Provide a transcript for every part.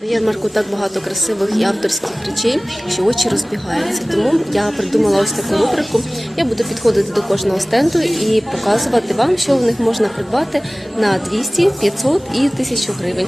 На ярмарку так багато красивих і авторських речей, що очі розбігаються. Тому я придумала ось таку рубрику. Я буду підходити до кожного стенду і показувати вам, що в них можна придбати на 200, 500 і 1000 гривень.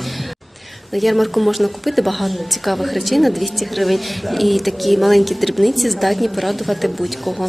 На ярмарку можна купити багато цікавих речей на 200 гривень, і такі маленькі дрібниці здатні порадувати будь-кого.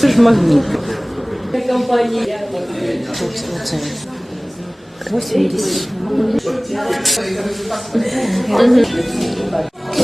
Це ж магніт. Оце. 80.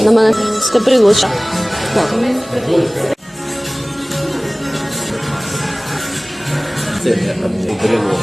На мене стебрилочка. Це брело.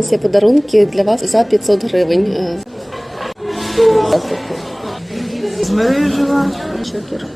У нас є подарунки для вас за 500 гривень. Е, Змережила. Чокер.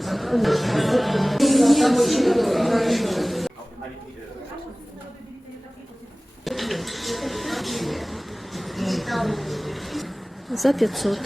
За 500.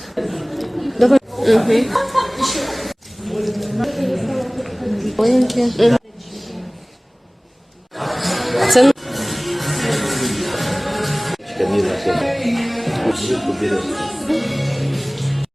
Давай. Угу. Маленькі. Це тканина.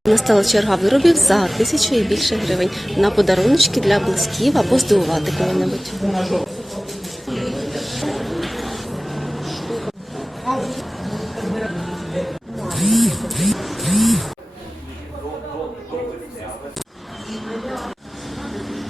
Настала черга виробів за тисячу і більше гривень на подаруночки для близьків або здивувати кого-небудь.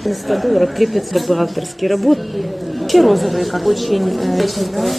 На 100 долларов крепятся авторские работы. Вообще розовые, как очень... Е,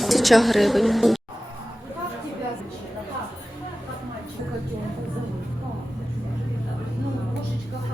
Тысяча гривень.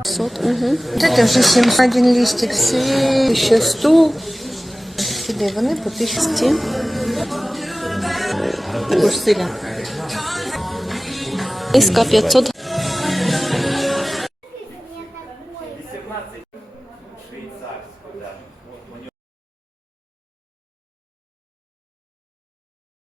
500. Угу. Вот это вже 7. Один листик всі 1100. Іде вони по 1000. Також силя. Іска 500